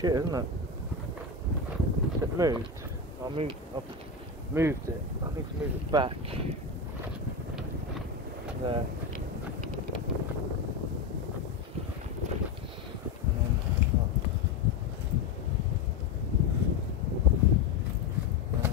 shit, isn't it? It moved. I moved. I moved it. I need to move it back. There. And uh,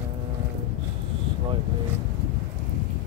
slightly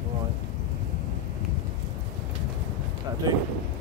right. That?